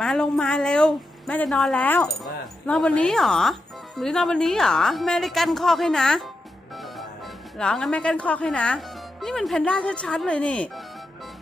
มาลงมาเร็ว แม่จะนอนแล้วแต่ว่านอนบนนี้เหรอ หรือนอนบนนี้เหรอ แม่ได้กั้นคอกให้นะเหรองั้นแม่กั้นคอกให้นะ นี่มันแพนด้าชัดๆเลยนี่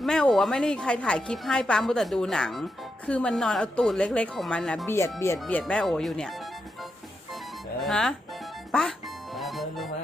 แม่โอ๋ไม่ได้ใครถ่ายคลิปให้ปาล์มแต่ดูหนัง คือมันนอนเอาตูดเล็ก ๆ ของมันนะเบียดเบียดเบียดแม่โอ๋อยู่เนี่ยเออฮะปะมาเพิ่มลงมา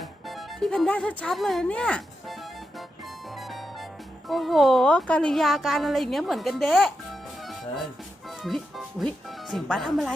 พี่แพนด้าชัดๆเลยเนี่ยโอ้โห กริยาการอะไรอย่างเงี้ยเหมือนกันเด้เฮ้ย อุ้ยอุ้ยเสิงป้าทำอะไร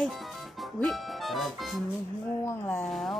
อุ้ยเฮ้ยมันง่วงแล้ว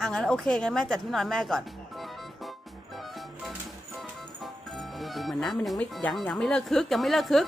อะงั้นโอเคงั้นแม่จัดที่นอนแม่ก่อนดูดูมันนะมันยังไม่ยังยังไม่เลิกคึกยังไม่เลิกคึก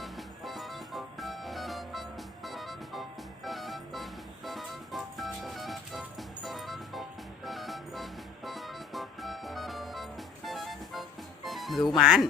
ดูมัน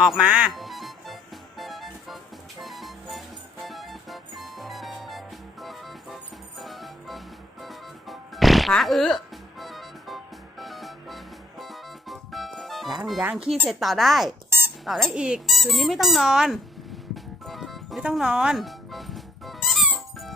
ออกมา ผาอื้อยังยังขี้เสร็จต่อได้ ต่อได้อีก คืนนี้ไม่ต้องนอน ไม่ต้องนอน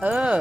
เออ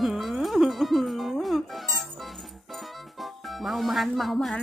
หืออื้อหือเมามัน เมามัน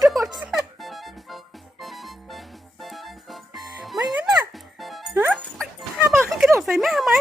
โดดใส่ ส่แม่ทำไม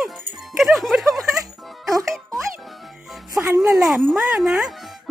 กระโดดมาทำไมโอ้ยโอ้ยฟันน่ะแหลมมากนะ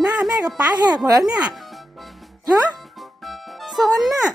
หน้าแม่กับป้าแหกหมดแล้วเนี่ย ฮะซนน่ะ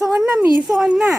ซนน่ะหมีซนน่ะ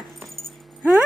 ฮะ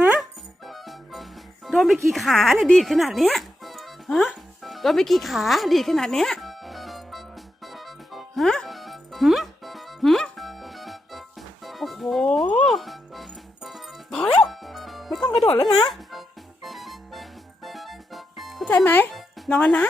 ฮะ โดนไปกี่ขาเนี่ยดีดขนาดเนี้ย ฮะ โดนไปกี่ขาดีดขนาดเนี้ย ฮะหืมหืมโอ้โห ไม่ต้องกระโดดแล้วนะ เข้าใจไหม นอนนะ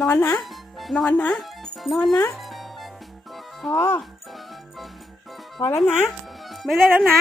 นอนนะ นอนนะ นอนนะ พอ พอแล้วนะ ไม่เล่นแล้วนะ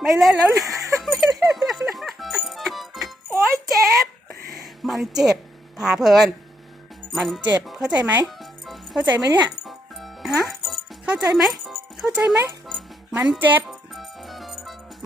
ไม่เล่นแล้วนะ ไม่เล่นแล้วนะ โอ๊ยเจ็บ มันเจ็บพาเพลิน มันเจ็บ เข้าใจไหม เข้าใจไหมเนี่ย ฮะ เข้าใจไหม เข้าใจไหม มันเจ็บ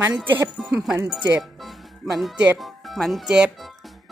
มันเจ็บ มันเจ็บ มันเจ็บ มันเจ็บ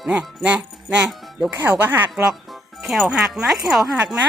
แน่แน่แน่เดี๋ยวแขวก็หักหรอก แขวหักนะ แขวหักนะ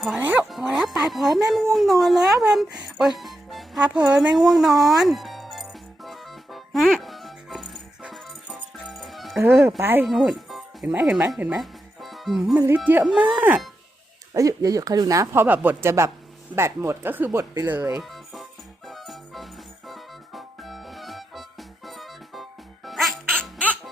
พอแล้ว พอแล้วไปพอแล้วแม่ง่วงนอนแล้วแพมโอ้ยพาเพลินแม่ง่วงนอนฮึเออ ไปนู่น เห็นไหมเห็นไหมเห็นไหมมันฤทธิ์เยอะมากแล้วอย่าอย่าอย่าใครดูนะ พอแบบบทจะแบบแบตหมดก็คือบทไปเลย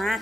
มา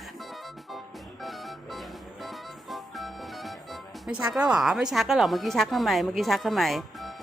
ไม่ชักแล้วเหรอ ไม่ชักก็หรอ เมื่อกี้ชักทำไม เมื่อกี้ชักทำไม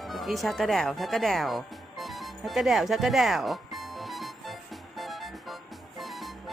เมื่อกี้ชักกระเดวชักกระเดวชักกระเดวชักกระเดว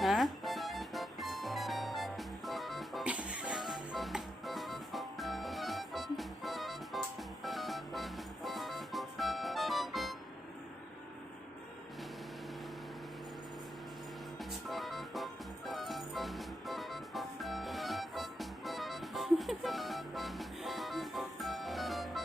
ฮะ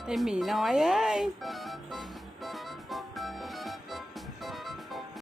ไอหมีน้อยเอ้ย